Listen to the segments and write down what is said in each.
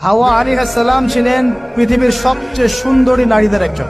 হাওয়া আলী সালাম ছিলেন পৃথিবীর সবচেয়ে সুন্দরী নারীদের একজন।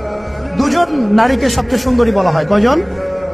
দুজন নারীকে সবচেয়ে সুন্দরী বলা হয়। কয়জন?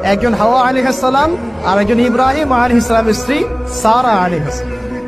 একজন হাওয়া আলী আর একজন ইব্রাহিম আলী ইসলামের স্ত্রী সারা আলী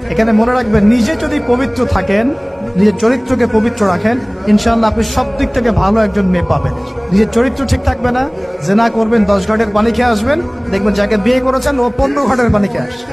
এখানে মনে রাখবেন, নিজে যদি পবিত্র থাকেন, নিজের চরিত্রকে পবিত্র রাখেন ইনশাল্লাহ আপনি সব দিক থেকে ভালো একজন মেয়ে পাবেন। নিজের চরিত্র ঠিক থাকবে না যে না করবেন, দশ ঘাটের পানি খেয়ে আসবেন, দেখবেন যাকে বিয়ে করেছেন, ও পনেরো ঘাটের পানি খেয়ে আসছে।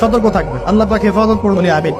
সতর্ক থাকবেন। আল্লাহ পাকে হেফাজত করুন। বলি আমিন।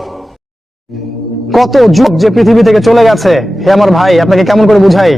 কত যুগ যে পৃথিবী থেকে চলে গেছে? হে আমার ভাই, আপনাকে কেমন করে বুঝাই?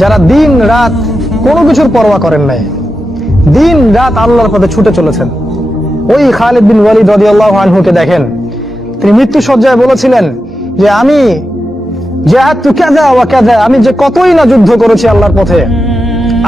যারা দিন রাত কোনো কিছুর পরোয়া করেন নাই, দিন রাত আল্লাহর পথে ছুটে চলেছেন। ওই খালিদ বিন ওয়ালিদ রাদিয়াল্লাহু আনহুকে দেখেন। তিনি মৃত্যু সজ্জায় বলেছিলেন যে আমি আমি যে কতই না যুদ্ধ করেছি আল্লাহর পথে,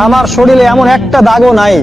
আমার শরীরে এমন একটা দাগও নাই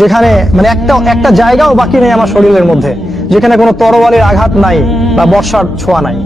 যেখানে মানে একটা একটা জায়গাও বাকি নেই আমার শরীরের মধ্যে, যেখানে কোনো তরোয়ালের আঘাত নাই বা বর্ষার ছোঁয়া নাই।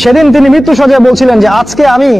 সেদিন তিনি মৃত্যু সজ্জায় বলছিলেন যে, আজকে আমি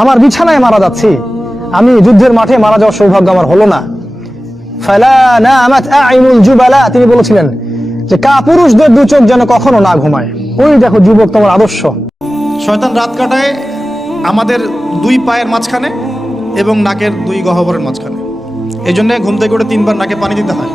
আমার বিছানায় মারা যাচ্ছি। আমি যুদ্ধের মাঠে মারা যাওয়ার সৌভাগ্য আমার হলো না। তিনি বলেছিলেন যে কা পুরুষদের দু চোখ যেন কখনো না ঘুমায়। ওই দেখো যুবক তোমার আদর্শ। শয়তান রাত কাটায় আমাদের দুই পায়ের মাঝখানে এবং নাকের দুই গহ্বরের মাঝখানে। এই জন্য ঘুম থেকে তিনবার নাকে পানি দিতে হয়।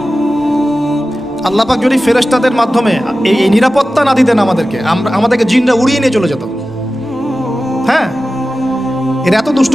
আল্লাপাক যদি ফেরেশতাদের মাধ্যমে এই নিরাপত্তা না দিতেন আমাদেরকে, আমরা আমাদেরকে জিনরা উড়িয়ে নিয়ে চলে যেত। হ্যাঁ? এর এত দুষ্ট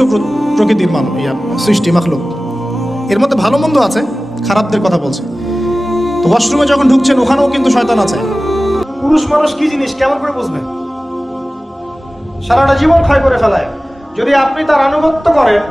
প্রকৃতির মানব ইয়া, সৃষ্টি, মাখলুক। এর মধ্যে ভালো মন্দ আছে, খারাপদের কথা বলছে। তো ওয়াশরুমে যখন ঢুকছেন, ওখানেও কিন্তু শয়তান আছে। পুরুষ মানুষ কি জিনিস, কেমন করে বুঝবেন সারাটা জীবন ক্ষয় করে ফেলায়। যদি আপনি তার আনুগত্য করেন,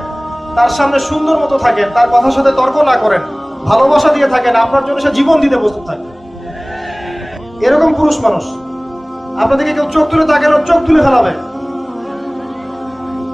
তার সামনে সুন্দর মতো থাকেন, তার কথার সাথে তর্ক না করেন ভালোবাসা দিয়ে থাকেন, আপনার জন্য সে জীবন দিতে প্রস্তুত থাকে। এরকম পুরুষ মানুষ, আপনাদেরকে কেউ চোখ তুলে তাকালো চোখ তুলে ফেলাবে।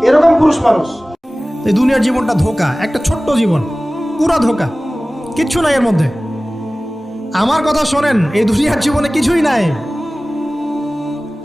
এরকম পুরুষ মানুষ। এই দুনিয়ার জীবনটা ধোকা, একটা ছোট্ট জীবন, পুরা ধোকা, কিচ্ছু নাই এর মধ্যে। আমার কথা শোনেন, এই দুনিয়ার জীবনে কিছুই নাই।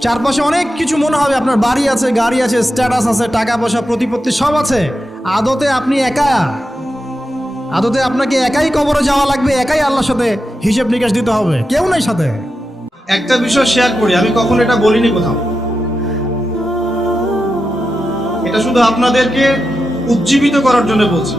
চারপাশে অনেক কিছু মনে হবে, আপনার বাড়ি আছে, গাড়ি আছে স্ট্যাটাস আছে, টাকা পয়সা, প্রতিপত্তি সব আছে। আদতে আপনি একা। আদতে আপনাকে একাই কবরে যাওয়া লাগবে, একাই আল্লাহর সাথে হিসেব নিকাশ দিতে হবে। কেউ নাই সাথে। একটা বিষয় শেয়ার করি, আমি কখনো এটা বলিনি কোথাও। এটা শুধু আপনাদেরকে উজ্জীবিত করার জন্য বলছি।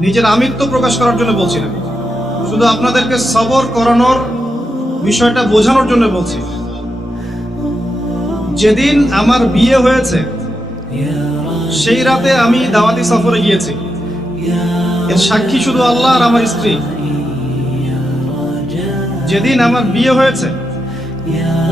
নিজের আমিত্ব প্রকাশ করার জন্য বলছি না। শুধু আপনাদেরকে সবর করানোর বিষয়টা বোঝানোর জন্য বলছি। যেদিন আমার বিয়ে হয়েছে, সেই রাতে আমি দাওয়াতি সফরে গিয়েছি। এর সাক্ষী শুধু আল্লাহ আর আমার স্ত্রী। যেদিন আমার বিয়ে হয়েছে,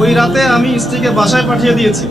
ওই রাতে আমি স্ত্রীকে বাসায় পাঠিয়ে দিয়েছি।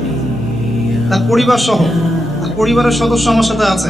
তার পরিবার সহ, তার পরিবারের সদস্য আমার সাথে আছে।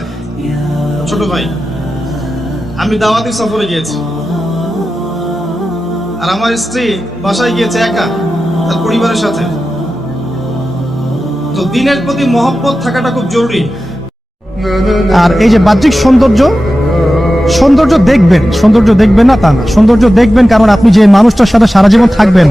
ছোট ভাই, আমি দাওয়াতি সফরে গিয়েছি। আর আমার স্ত্রী বাসায় গিয়েছে একা, তার পরিবারের সাথে। তো দিনের প্রতি মহব্বত থাকাটা খুব জরুরি। আর এই যে বাহ্যিক সৌন্দর্য সৌন্দর্য দেখবেন সৌন্দর্য দেখবেন না তা না। সৌন্দর্য দেখবেন কারণ আপনি যে মানুষটার সাথে সারা জীবন থাকবেন,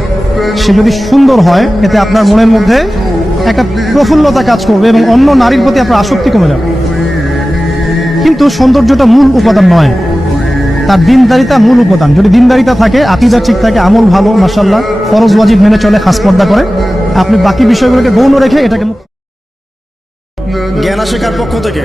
সে যদি সুন্দর হয়, এতে আপনার মনের মধ্যে একটা প্রফুল্লতা কাজ করবে এবং অন্য নারীর প্রতি আপনার আসক্তি কমে যাবে। কিন্তু সৌন্দর্যটা মূল উপাদান নয়। তার দিনদারিতা মূল উপাদান। যদি দিনদারিতা থাকে আকিদা ঠিক থাকে, আমল ভালো মাসাল্লাহ ফরজ ওয়াজিব মেনে চলে, খাস পর্দা করে, আপনি বাকি বিষয়গুলোকে গৌণ রেখে এটাকে জ্ঞান আসে কার পক্ষ থেকে?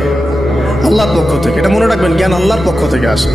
আল্লাহর পক্ষ থেকে। এটা মনে রাখবেন, জ্ঞান আল্লাহর পক্ষ থেকে আসে।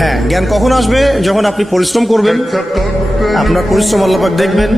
হ্যাঁ জ্ঞান কখন আসবে? যখন আপনি পরিশ্রম করবেন, আপনার পরিশ্রম আল্লাপাক দেখবেন,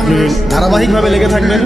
আপনি ধারাবাহিকভাবে লেগে থাকবেন,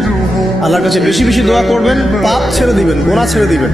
আল্লাহর কাছে বেশি বেশি দোয়া করবেন, পাপ ছেড়ে দিবেন গোনা ছেড়ে দিবেন।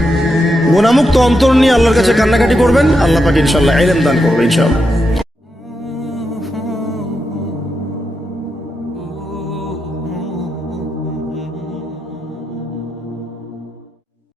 গোনামুক্ত অন্তর নিয়ে আল্লাহর কাছে কান্নাকাটি করবেন, আল্লাহ পাক ইনশাল্লাহ এলেম দান করবে ইনশাল্লাহ